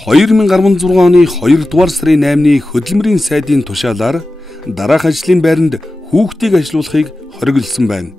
2016 оны 2 дугаар сарын 8-ны хөдөлмөрийн сайдын тушаалаар дараах ажлын байранд хүүхдийг ажилуулахыг хориглосон байна.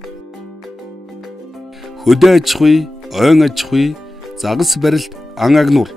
Хөдөө аж ахуй, ойн аж ахуй, загас барилт, ан агнуур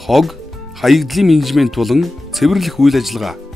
хог, хаягдлын менежмент болон цэвэрлэх үйл ажиллагаа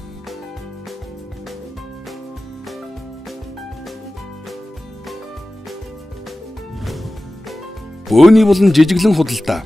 Бөөний болон жижиглэн худалдаа.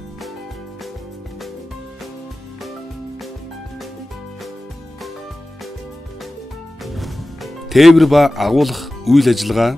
Тээвэр ба агуулах үйл ажиллагаа.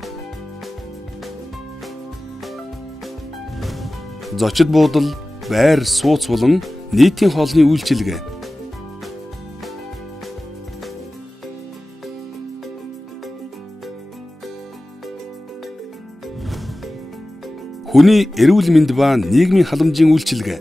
Зочид буудал, байр, сууц болон нийтийн хоолны үйлчилгээ. Хүний эрүүл мэнд ба нийгмийн халамжийн үйлчилгээ.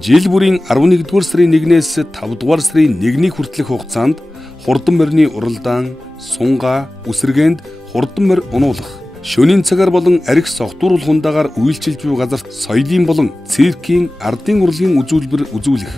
Жил бүрийн 11-р сарын 1-ээс 5-р сарын 1-ний хүртэлх хугацаанд хурдан морины уралдаан, сунгаа, үсрэгэнд хурдан морь унуулах, шөнийн цагаар болон арх согтуур улгундаагаар үйлчилж буй газарт соёлын болон циркийн ардын урлагийн үзүүлбэр үзүүлэх.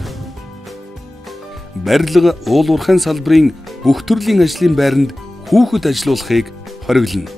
Барилга, уул уурхайн салбарын бүх төрлийн ажлын байранд хүүхэд ажилуулахыг хориглоно.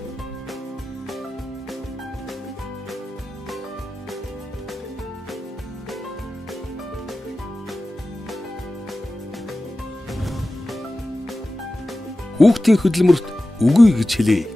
Хүүхдийн хөдөлмөрт үгүй гэж хэлээ.